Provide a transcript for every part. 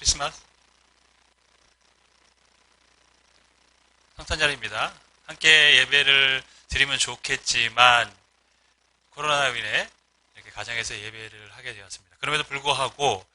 크리스마스 성탄절입니다. 함께 예배를 드리면 좋겠지만 코로나로 인해 이렇게 가정에서 예배를 하게 되었습니다. 그럼에도 불구하고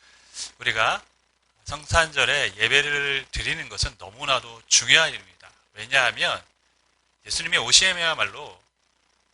우리가 성탄절에 예배를 드리는 것은 너무나도 중요한 일입니다. 왜냐하면 예수님의 오심이야말로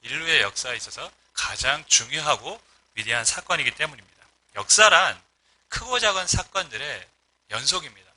인류의 역사에 있어서 가장 중요하고 위대한 사건이기 때문입니다. 역사란 크고 작은 사건들의 연속입니다.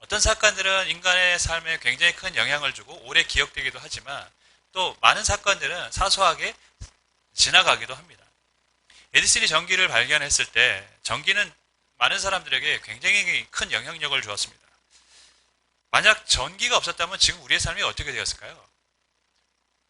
어떤 사건들은 인간의 삶에 굉장히 큰 영향을 주고 오래 기억되기도 하지만 또 많은 사건들은 사소하게 지나가기도 합니다. 에디슨이 전기를 발견했을 때 전기는 많은 사람들에게 굉장히 큰 영향력을 주었습니다. 만약 전기가 없었다면 지금 우리의 삶이 어떻게 되었을까요?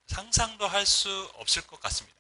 상상도 할 수 없을 것 같습니다.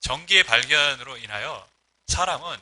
전기의 발견으로 인하여 사람은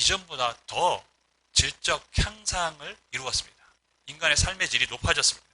이전보다 더 질적 향상을 이루었습니다. 인간의 삶의 질이 높아졌습니다.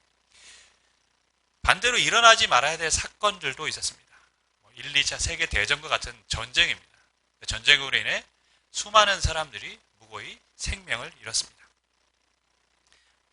반대로 일어나지 말아야 될 사건들도 있었습니다. 1, 2차 세계 대전과 같은 전쟁입니다. 전쟁으로 인해 수많은 사람들이 무고히 생명을 잃었습니다.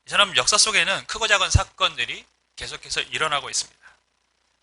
이처럼 역사 속에는 크고 작은 사건들이 계속해서 일어나고 있습니다.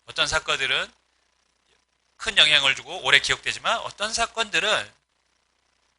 어떤 사건들은 큰 영향을 주고 오래 기억되지만 어떤 사건들은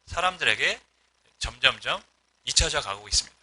사람들에게 점점점 잊혀져 가고 있습니다.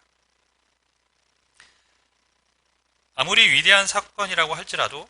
아무리 위대한 사건이라고 할지라도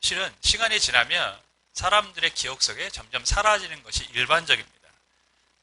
실은 시간이 지나면 사람들의 기억 속에 점점 사라지는 것이 일반적입니다.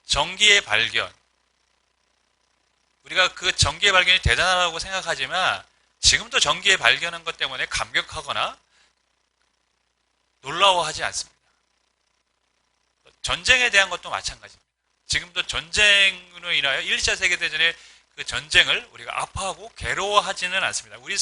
전기의 발견. 우리가 그 전기의 발견이 대단하다고 생각하지만 지금도 전기의 발견한 것 때문에 감격하거나 놀라워하지 않습니다. 전쟁에 대한 것도 마찬가지입니다. 지금도 전쟁으로 인하여 1차 세계대전의 그 전쟁을 우리가 아파하고 괴로워하지는 않습니다. 우리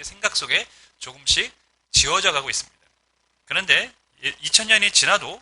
생각 속에 조금씩 지워져 가고 있습니다. 그런데 2000년이 지나도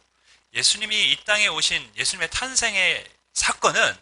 예수님이 이 땅에 오신 예수님의 탄생의 사건은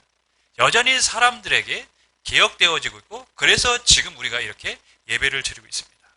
여전히 사람들에게 기억되어지고 있고 그래서 지금 우리가 이렇게 예배를 드리고 있습니다.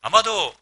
아마도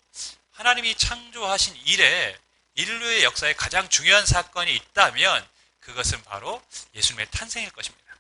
하나님이 창조하신 일에 인류의 역사에 가장 중요한 사건이 있다면 그것은 바로 예수님의 탄생일 것입니다.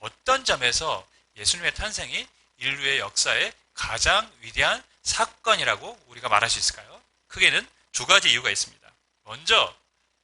어떤 점에서 예수님의 탄생이 인류의 역사에 가장 위대한 사건이라고 우리가 말할 수 있을까요? 크게는 두 가지 이유가 있습니다. 먼저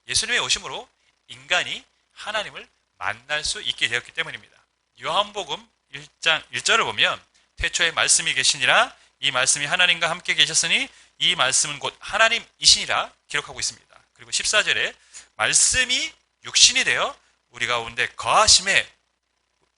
예수님의 오심으로 인간이 하나님을 만날 수 있게 되었기 때문입니다. 요한복음 1장 1절을 보면 태초에 말씀이 계시니라 이 말씀이 하나님과 함께 계셨으니 이 말씀은 곧 하나님이시니라 기록하고 있습니다. 그리고 14절에 말씀이 육신이 되어 우리 가운데 거하심에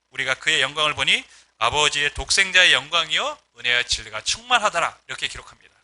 우리가 그의 영광을 보니 아버지의 독생자의 영광이요 은혜와 진리가 충만하더라 이렇게 기록합니다.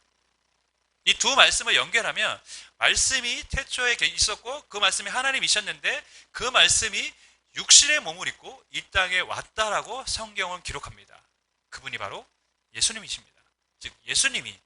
이 두 말씀을 연결하면 말씀이 태초에 있었고 그 말씀이 하나님이셨는데 그 말씀이 육신의 몸을 입고 이 땅에 왔다라고 성경은 기록합니다. 그분이 바로 예수님이십니다. 즉 예수님이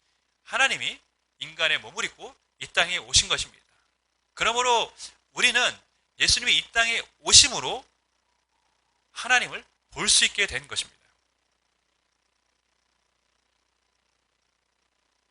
하나님이 인간의 몸을 입고 이 땅에 오신 것입니다. 그러므로 우리는 예수님이 이 땅에 오심으로 하나님을 볼 수 있게 된 것입니다.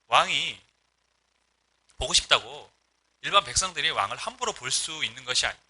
왕이 보고 싶다고 일반 백성들이 왕을 함부로 볼 수 있는 것이 아닙니다.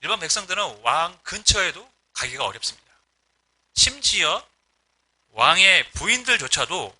일반 백성들은 왕 근처에도 가기가 어렵습니다. 심지어 왕의 부인들조차도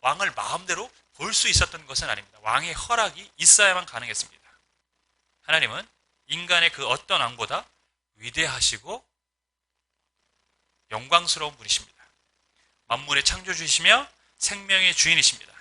왕을 마음대로 볼 수 있었던 것은 아닙니다. 왕의 허락이 있어야만 가능했습니다. 하나님은 인간의 그 어떤 왕보다 위대하시고 영광스러운 분이십니다. 만물의 창조주이시며 생명의 주인이십니다.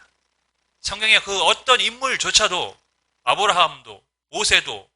성경의 그 어떤 인물조차도 아브라함도 모세도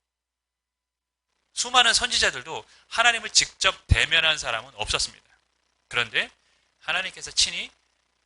수많은 선지자들도 하나님을 직접 대면한 사람은 없었습니다. 그런데 하나님께서 친히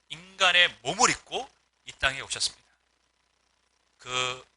인간의 몸을 입고 이 땅에 오셨습니다. 그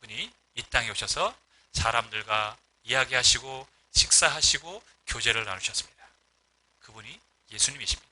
분이 이 땅에 오셔서 사람들과 이야기하시고 식사하시고 교제를 나누셨습니다. 그분이 예수님이십니다.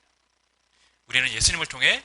우리는 예수님을 통해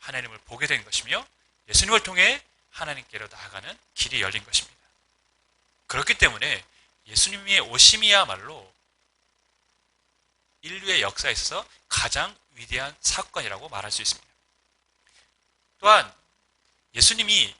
하나님을 보게 된 것이며 예수님을 통해 하나님께로 나아가는 길이 열린 것입니다. 그렇기 때문에 예수님의 오심이야말로 인류의 역사에 있어서 가장 위대한 사건이라고 말할 수 있습니다. 또한 예수님이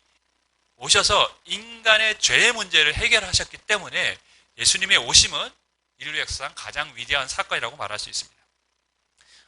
오셔서 인간의 죄의 문제를 해결하셨기 때문에 예수님의 오심은 인류 역사상 가장 위대한 사건이라고 말할 수 있습니다.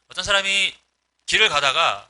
어떤 사람이 길을 가다가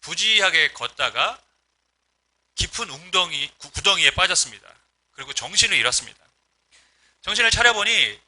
부지하게 걷다가 깊은 웅덩이, 구덩이에 빠졌습니다. 그리고 정신을 잃었습니다. 정신을 차려보니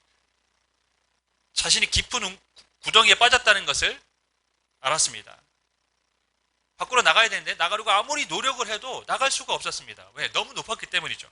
자신이 깊은 구덩이에 빠졌다는 것을 알았습니다. 밖으로 나가야 되는데 나가려고 아무리 노력을 해도 나갈 수가 없었습니다. 왜? 너무 높았기 때문이죠.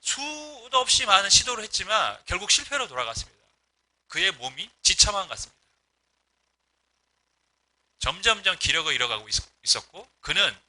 수도 없이 많은 시도를 했지만 결국 실패로 돌아갔습니다. 그의 몸이 지참한 같습니다. 점점점 기력을 잃어가고 있었고 그는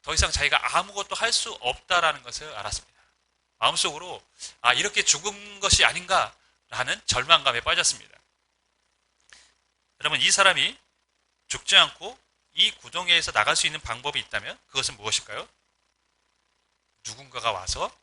더 이상 자기가 아무것도 할 수 없다라는 것을 알았습니다. 마음속으로 아 이렇게 죽은 것이 아닌가 라는 절망감에 빠졌습니다. 여러분 이 사람이 죽지 않고 이 구덩이에서 나갈 수 있는 방법이 있다면 그것은 무엇일까요? 누군가가 와서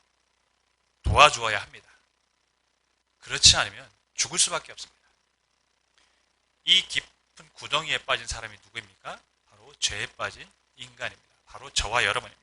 도와주어야 합니다. 그렇지 않으면 죽을 수밖에 없습니다. 이 깊은 구덩이에 빠진 사람이 누구입니까? 바로 죄에 빠진 인간입니다. 바로 저와 여러분입니다.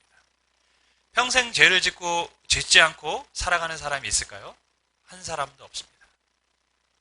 평생 죄를 짓고 짓지 않고 살아가는 사람이 있을까요? 한 사람도 없습니다.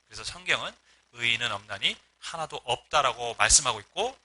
그래서 성경은 의인은 없나니 하나도 없다라고 말씀하고 있고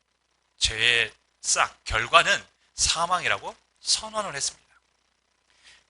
죄의 싹 결과는 사망이라고 선언을 했습니다.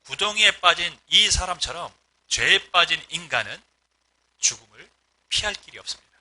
구덩이에 빠진 이 사람처럼 죄에 빠진 인간은 죽음을 피할 길이 없습니다.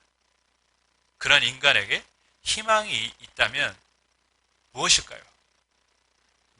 그런 인간에게 희망이 있다면 무엇일까요?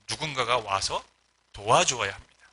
누군가가 와서 도와주어야 합니다.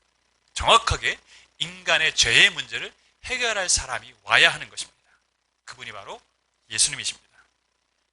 정확하게 인간의 죄의 문제를 해결할 사람이 와야 하는 것입니다. 그분이 바로 예수님이십니다.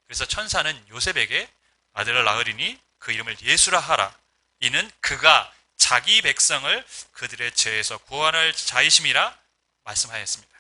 그래서 천사는 요셉에게 아들을 낳으리니 그 이름을 예수라 하라. 이는 그가 자기 백성을 그들의 죄에서 구원할 자이심이라 말씀하였습니다.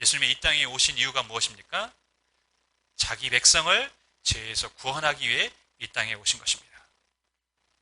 예수님이 이 땅에 오신 이유가 무엇입니까? 자기 백성을 죄에서 구원하기 위해 이 땅에 오신 것입니다.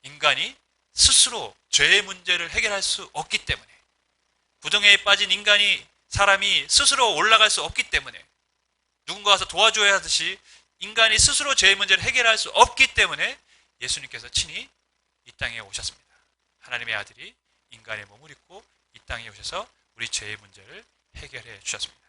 인간이 스스로 죄의 문제를 해결할 수 없기 때문에 부정에 빠진 인간이 사람이 스스로 올라갈 수 없기 때문에 누군가 와서 도와줘야 하듯이 인간이 스스로 죄의 문제를 해결할 수 없기 때문에 예수님께서 친히 이 땅에 오셨습니다. 하나님의 아들이 인간의 몸을 입고 이 땅에 오셔서 우리 죄의 문제를 해결해 주셨습니다.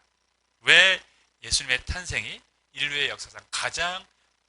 왜 예수님의 탄생이 인류의 역사상 가장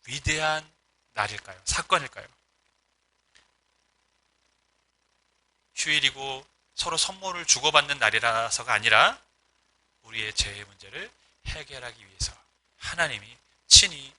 위대한 날일까요? 사건일까요? 휴일이고 서로 선물을 주고받는 날이라서가 아니라 우리의 죄의 문제를 해결하기 위해서 하나님이 친히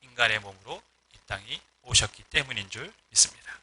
인간의 몸으로 이 땅이 오셨기 때문인 줄 믿습니다.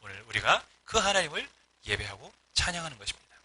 오늘 우리가 그 하나님을 예배하고 찬양하는 것입니다.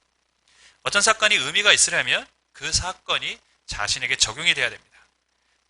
어떤 사건이 의미가 있으려면 그 사건이 자신에게 적용이 돼야 됩니다.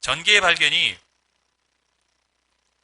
전기의 발견이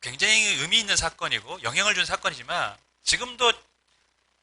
굉장히 의미 있는 사건이고 영향을 준 사건이지만 지금도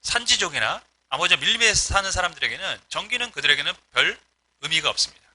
산지족이나 아버지 밀림에 사는 사람들에게는 전기는 그들에게는 별 의미가 없습니다.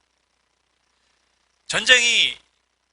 전쟁이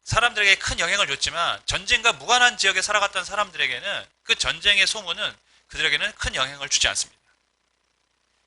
사람들에게 큰 영향을 줬지만 전쟁과 무관한 지역에 살아갔던 사람들에게는 그 전쟁의 소문은 그들에게는 큰 영향을 주지 않습니다.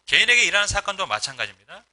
개인에게 일어난 사건도 마찬가지입니다.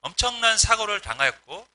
엄청난 사고를 당하였고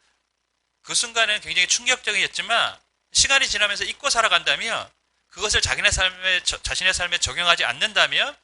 그 순간에는 굉장히 충격적이었지만 시간이 지나면서 잊고 살아간다면 그것을 자기네 삶에 자신의 삶에 적용하지 않는다면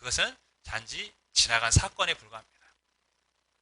그것은 단지 지나간 사건에 불과합니다.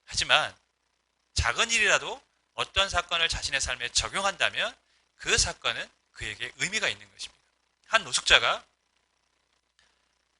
하지만 작은 일이라도 어떤 사건을 자신의 삶에 적용한다면 그 사건은 그에게 의미가 있는 것입니다. 한 노숙자가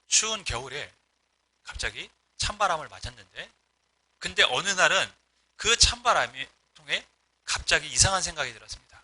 추운 겨울에 갑자기 찬바람을 맞았는데 근데 어느 날은 그 찬바람이 통해 갑자기 이상한 생각이 들었습니다.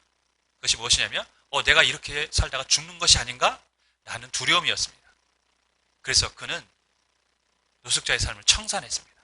그것이 무엇이냐면 어 내가 이렇게 살다가 죽는 것이 아닌가? 라는 두려움이었습니다. 그래서 그는 노숙자의 삶을 청산했습니다.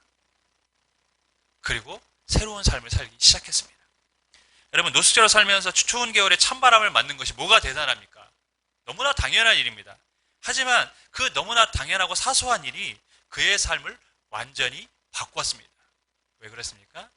그리고 새로운 삶을 살기 시작했습니다. 여러분 노숙자로 살면서 추운 겨울에 찬바람을 맞는 것이 뭐가 대단합니까? 너무나 당연한 일입니다. 하지만 그 너무나 당연하고 사소한 일이 그의 삶을 완전히 바꿨습니다. 왜 그렇습니까?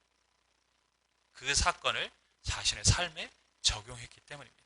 그 사건을 자신의 삶에 적용했기 때문입니다.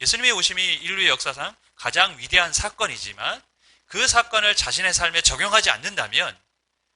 예수님의 오심이 인류의 역사상 가장 위대한 사건이지만 그 사건을 자신의 삶에 적용하지 않는다면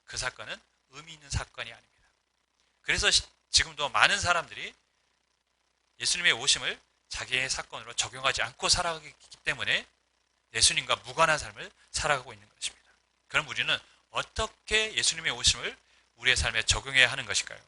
그 사건은 의미 있는 사건이 아닙니다. 그래서 지금도 많은 사람들이 예수님의 오심을 자기의 사건으로 적용하지 않고 살아가기 때문에 예수님과 무관한 삶을 살아가고 있는 것입니다. 그럼 우리는 어떻게 예수님의 오심을 우리의 삶에 적용해야 하는 것일까요?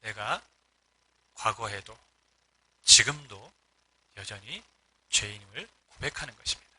내가 과거에도 지금도 여전히 죄인임을 고백하는 것입니다.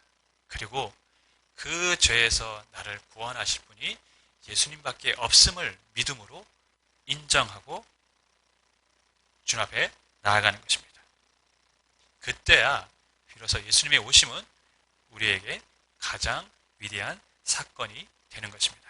그리고 그 죄에서 나를 구원하실 분이 예수님밖에 없음을 믿음으로 인정하고 주 앞에 나아가는 것입니다. 그때야 비로소 예수님의 오심은 우리에게 가장 위대한 사건이 되는 것입니다.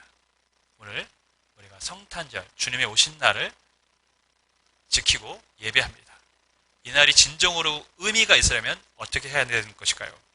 오늘 우리가 성탄절 주님의 오신 날을 지키고 예배합니다. 이 날이 진정으로 의미가 있으려면 어떻게 해야 되는 것일까요?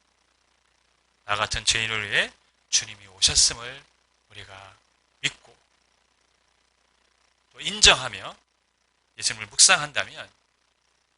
나 같은 죄인을 위해 주님이 오셨음을 우리가 믿고 또 인정하며 예수님을 묵상한다면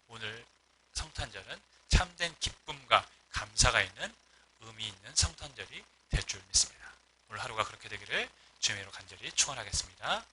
오늘 성탄절은 참된 기쁨과 감사가 있는 의미 있는 성탄절이 될 줄 믿습니다. 오늘 하루가 그렇게 되기를 주님으로 간절히 축원하겠습니다.